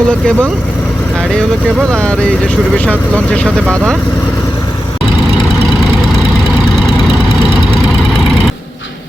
হলো কেবল, আর এই হলো কেবল, আর এই যে সুরভির লঞ্চের সাথে বাঁধা।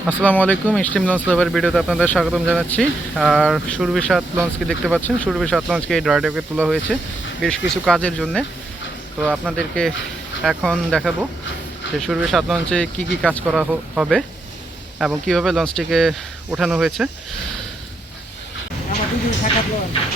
আসসালামু আলাইকুম, স্টিম লঞ্চ লাভার ভিডিওতে আপনাদের স্বাগতম জানাচ্ছি। আর সুরভি সাত লঞ্চকে দেখতে পাচ্ছেন? সুরভি সাত লঞ্চকে এই ড্রাইডকে তোলা হয়েছে? বেশ কিছু কাজের জন্য। তো আপনাদেরকে এখন দেখাবো যে সুরভি সাত লঞ্চে কী কী কাজ করা হবে এবং কীভাবে লঞ্চটিকে ওঠানো হয়েছে।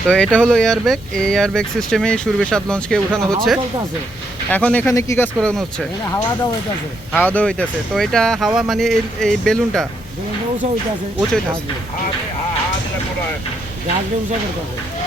তো এটা হলো এয়ারব্যাগ এই এয়ারব্যাগ সিস্টেমে সুরভি সাত লঞ্চকে উঠানো হচ্ছে। এখন এখানে কি কাজ করানো হচ্ছে? হাওয়া দাওয়া হইতাছে। হাওয়া দেওয়া হইতেছে। তো এটা হাওয়া মানে এই- বেলুনটা? উঁচু হইতাছে।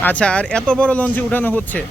আচ্ছা আর এত বড় লঞ্চে উঠানো হচ্ছে।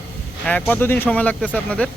আহ, কতদিন সময় লাগতেছে আপনাদের?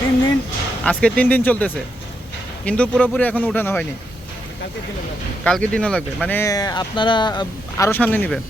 তিন দিন। আজকে তিন দিন চলতেছে। কিন্তু পুরোপুরি এখন উঠানো হয়নি। কালকে দিনও লাগবে। মানে আপনারা আহ, আরও সামনে নেবেন।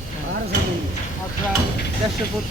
আর দেড়শো ফুট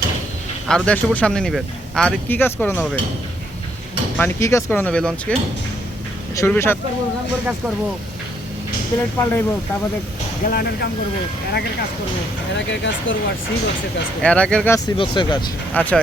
আরও দেড়শো ফুট সামনে নেবেন আর কি কাজ করানো হবে? মানে কি কাজ করানো হবে লঞ্চকে? সুরভি সাত কাজ করব প্লেট পাল্টাইবো তারপরে গ্যালানের কাম করব এরাকের কাজ করব। এরাকের কাজ করব আর সি বক্সের কাজ করব। এরাকের কাজ সিবক্সের কাজ। আচ্ছা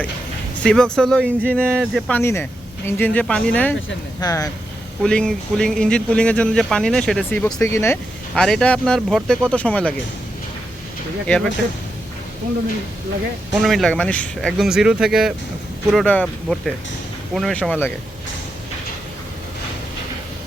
সিবক্স হলো ইঞ্জিনে যে পানি নেয়। ইঞ্জিন যে পানি নেয় হ্যাঁ কুলিং কুলিং ইঞ্জিন কুলিংয়ের জন্য যে পানি নেয় সেটা সিবক্স থেকে নেয়। আর এটা আপনার ভরতে কত সময় লাগে? এয়ারব্যাগটা পনেরো মিনিট লাগে। পনেরো মিনিট লাগে মানে একদম জিরো থেকে পুরোটা ভরতে পনেরো মিনিট সময় লাগে।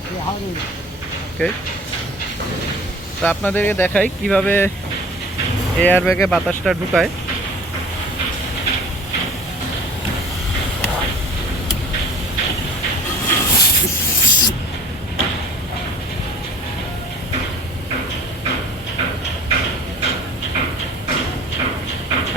তা ওকে তো আপনাদেরকে দেখাই কীভাবে এয়ার ব্যাগে বাতাসটা ঢুকায়।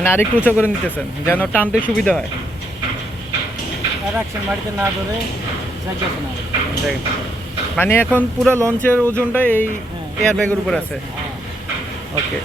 মানে আরেকটু উঁচু করে নিতেছেন যেন টানতে সুবিধা হয়। আর রাখছেন বাড়িতে না ধরে মানে এখন পুরো লঞ্চের ওজনটা এই হ্যাঁ, এয়ার ব্যাগের উপর আছে। হ্যাঁ। ওকে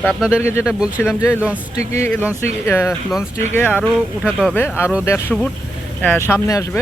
তো আপনাদেরকে যেটা বলছিলাম যে লঞ্চটিকে লঞ্চটি লঞ্চটিকে আরও উঠাতে হবে আরও দেড়শো ফুট সামনে আসবে।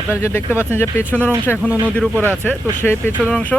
আপনারা যে দেখতে পাচ্ছেন যে পেছনের অংশ এখনও নদীর উপরে আছে তো সেই পেছনের অংশ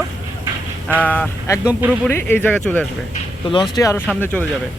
একদম পুরোপুরি এই জায়গায় চলে আসবে। তো লঞ্চটি আরও সামনে চলে যাবে।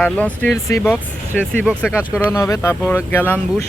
আর লঞ্চটির সি বক্স সে সি বক্সে কাজ করানো হবে। তারপর গ্যালান বুশ,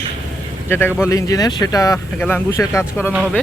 যেটাকে বলে ইঞ্জিনের, সেটা গ্যালান বুশের কাজ করানো হবে।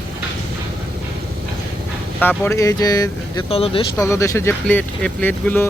তারপর এই যে যে তলদেশ তলদেশে যে প্লেট এই প্লেটগুলো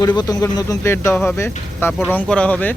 পরিবর্তন করে নতুন প্লেট দেওয়া হবে। তারপর রং করা হবে।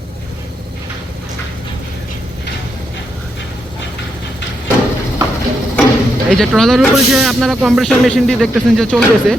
এই যে ট্রলার উপরে যে আপনারা কম্প্রেসার মেশিনটি দেখতেছেন যে চলতেছে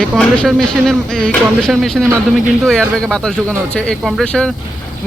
এই কম্প্রেসার মেশিনের, এই কম্প্রেসার মেশিনের মাধ্যমে কিন্তু এয়ার ব্যাগে বাতাস ঢোকানো হচ্ছে। এই কম্প্রেসার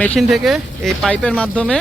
মেশিন থেকে এই পাইপের মাধ্যমে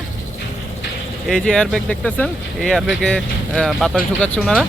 এই যে এয়ার ব্যাগ দেখতেছেন, এই এয়ার ব্যাগে বাতাস ঢোকাচ্ছে ওনারা।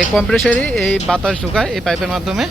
এই কম্প্রেসারই এই বাতাস ঢোকায় এই পাইপের মাধ্যমে।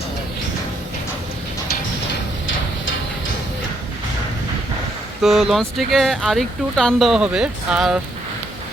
তো লঞ্চটিকে আরেকটু টান দেওয়া হবে। আর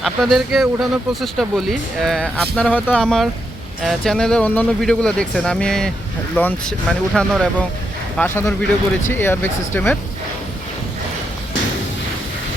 আপনাদেরকে উঠানোর প্রসেসটা বলি আপনারা হয়তো আমার চ্যানেলের অন্যান্য ভিডিওগুলো দেখছেন, আমি লঞ্চ মানে উঠানোর এবং বাসানোর ভিডিও করেছি এয়ারব্যাগ সিস্টেমের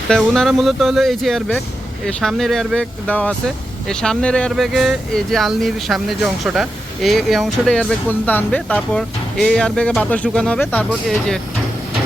তা ওনারা মূলত হলো এই যে এয়ারব্যাগ এই সামনের এয়ারব্যাগ দেওয়া আছে। এই সামনের এয়ারব্যাগে এই যে আলনির সামনে যে অংশটা, এই এই অংশটা এয়ারব্যাগ পর্যন্ত আনবে, তারপর এই এয়ারব্যাগে বাতাস ঢুকানো হবে, তারপর এই যে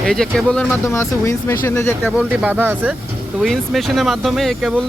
এই যে কেবলের মাধ্যমে আছে উইন্স মেশিনে যে কেবলটি বাঁধা আছে, তো উইন্স মেশিনের মাধ্যমে এই কেবল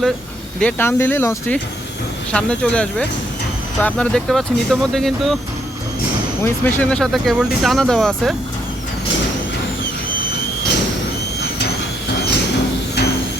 দিয়ে টান দিলে লঞ্চটি সামনে চলে আসবে। তো আপনারা দেখতে পাচ্ছেন ইতিমধ্যে কিন্তু উইন্স মেশিনের সাথে কেবলটি টানা দেওয়া আছে।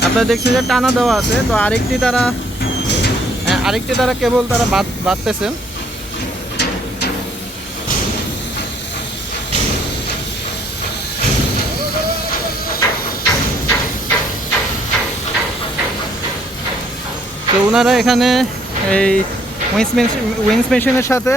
আপনারা দেখছেন যে টানা দেওয়া আছে তো আরেকটি তারা হ্যাঁ, আরেকটি তারা কেবল তারা বাদ বাঁধতেছেন তো ওনারা এখানে এই উইন্স মেশিন উইন্স মেশিনের সাথে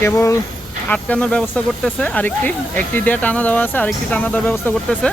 কেবল আটকানোর ব্যবস্থা করতেছে, আরেকটি, একটি দিয়ে টানা দেওয়া আছে, আরেকটি টানা দেওয়ার ব্যবস্থা করতেছে।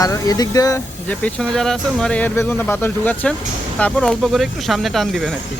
আর এদিক দিয়ে যে পেছনে যারা আছে ওনারা এয়ার বেলুনে বাতাস ঢুকাচ্ছেন, তারপর অল্প করে একটু সামনে টান দিবেন আর কি।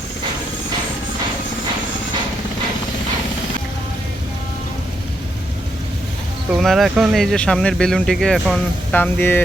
তো ওনারা এখন এই যে সামনের বেলুনটিকে এখন টান দিয়ে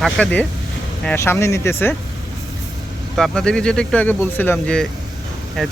ধাক্কা দিয়ে সামনে নিতেছে। তো আপনাদেরকে যেটা একটু আগে বলছিলাম যে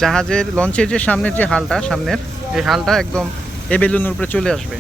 জাহাজের লঞ্চের যে সামনের যে হালটা, সামনের এই হালটা একদম এ বেলুনের উপরে চলে আসবে।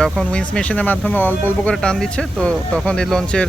যখন উইন্স মেশিনের মাধ্যমে অল্প অল্প করে টান দিচ্ছে, তো তখন এই লঞ্চের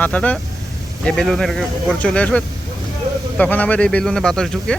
মাথাটা এ বেলুনের উপরে চলে আসবে। তখন আবার এই বেলুনে বাতাস ঢুকে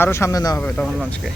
আরও সামনে নেওয়া হবে তখন লঞ্চকে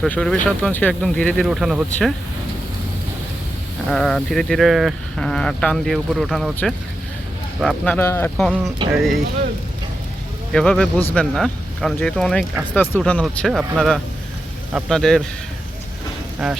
তো সুরভি সাত একদম ধীরে ধীরে ওঠানো হচ্ছে। ধীরে ধীরে টান দিয়ে উপরে ওঠানো হচ্ছে। তো আপনারা এখন এই এভাবে বুঝবেন না, কারণ যেহেতু অনেক আস্তে আস্তে উঠানো হচ্ছে, আপনারা, আপনাদের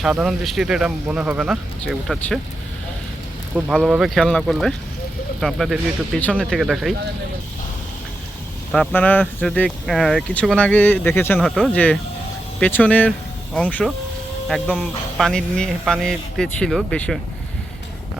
সাধারণ দৃষ্টিতে এটা মনে হবে না যে উঠাচ্ছে। খুব ভালোভাবে খেয়াল না করলে। তো আপনাদেরকে একটু পিছনে থেকে দেখাই। তা আপনারা যদি কিছুক্ষণ আগে দেখেছেন হয়তো যে পেছনের অংশ। একদম পানির নিয়ে, পানিতে ছিল বেশি।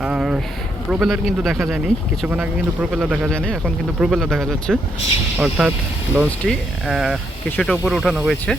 আর প্রোপেলার কিন্তু দেখা যায়নি। কিছুক্ষণ আগে কিন্তু প্রোপেলার দেখা যায়নি, এখন কিন্তু প্রোপেলার দেখা যাচ্ছে। অর্থাৎ লঞ্চটি কিছুটা উপরে ওঠানো হয়েছে।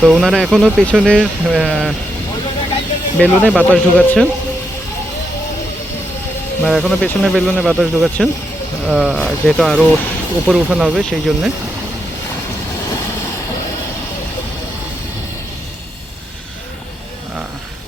তো ওনারা এখনও পেছনের বেলুনে বাতাস ঢুকাচ্ছেন। ওনারা এখনও পেছনে বেলুনে বাতাস ঢুকাচ্ছেন যেহেতু আরও উপরে উঠানো হবে সেই জন্যে।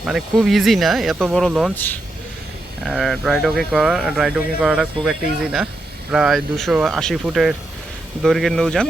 মানে খুব ইজি না, এত বড় লঞ্চ ড্রাইডকে করা ড্রাইডকিং করাটা খুব একটা ইজি না। প্রায় দুশো আশি ফুটের দৈর্ঘ্যের নৌযান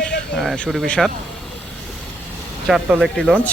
সুরভি সাত, চারতল একটি লঞ্চ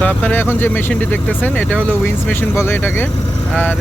তো আপনারা এখন যে মেশিনটি দেখতেছেন, এটা হলো উইন্স মেশিন বলে এটাকে। আর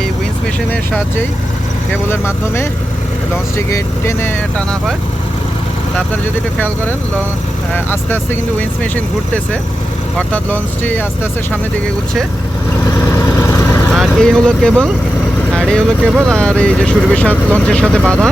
এই উইন্স মেশিনের সাহায্যেই কেবলের মাধ্যমে লঞ্চটিকে টেনে টানা হয়। তা আপনারা যদি একটু খেয়াল করেন আস্তে আস্তে কিন্তু উইন্স মেশিন ঘুরতেছে। অর্থাৎ লঞ্চটি আস্তে আস্তে সামনের দিকে ঘুরছে আর এই হলো কেবল, আর এই হলো কেবল, আর এই যে সুরবিশাদ লঞ্চের সাথে বাঁধা।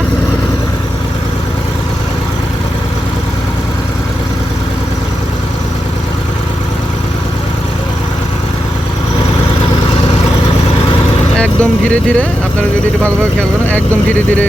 একদম ধীরে ধীরে আপনারা যদি একটু ভালোভাবে খেয়াল করেন, একদম ধীরে ধীরে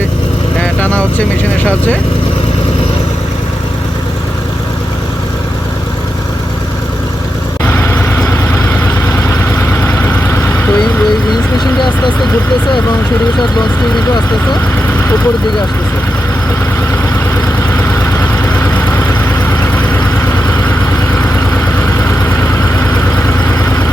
টানা হচ্ছে মেশিনের সাহায্যে। তো এই উইন্স মেশিনটা আস্তে আস্তে ঘুরতেছে এবং সরিষার লঞ্চটি কিন্তু আস্তে আস্তে উপরের দিকে আসতেছে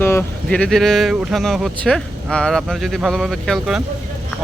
তো ধীরে ধীরে উঠানো হচ্ছে। আর আপনারা যদি ভালোভাবে খেয়াল করেন,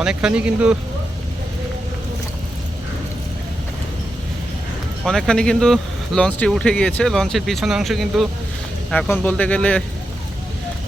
অনেকখানি কিন্তু অনেকখানি কিন্তু লঞ্চটি উঠে গিয়েছে। লঞ্চের পিছনের অংশ কিন্তু এখন বলতে গেলে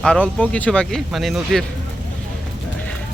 আর অল্প কিছু বাকি মানে নদীর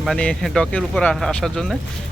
মানে ডকের উপর আসার জন্য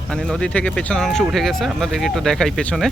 মানে নদী থেকে পেছনের অংশ উঠে গেছে। আপনাদেরকে একটু দেখাই পেছনে।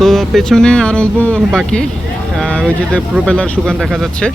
তো পেছনে আর অল্প বাকি। ওই যে প্রোপেলার সুগান দেখা যাচ্ছে।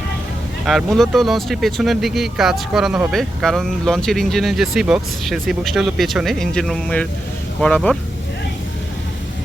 আর মূলত লঞ্চটি পেছনের দিকেই কাজ করানো হবে, কারণ লঞ্চের ইঞ্জিনের যে সি বক্স সেই সি বক্সটা হলো পেছনে ইঞ্জিন রুমের বরাবর।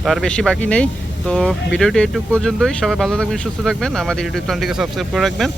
তো আর বেশি বাকি নেই। তো ভিডিওটি এইটুকু পর্যন্তই। সবাই ভালো থাকবেন, সুস্থ থাকবেন। আমাদের ইউটিউব চ্যানেলটিকে সাবস্ক্রাইব করে রাখবেন।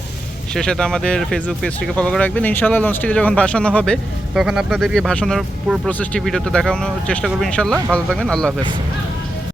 সে সাথে আমাদের ফেসবুক পেজটিকে ফলো করে রাখবেন। ইনশাল্লাহ লঞ্চটিকে যখন ভাসানো হবে, তখন আপনাদেরকে ভাসানোর পুরো প্রসেসটি ভিডিওতে দেখানোর চেষ্টা করবেন ইনশাল্লাহ ভালো থাকবেন, আল্লাহ হাফেজ।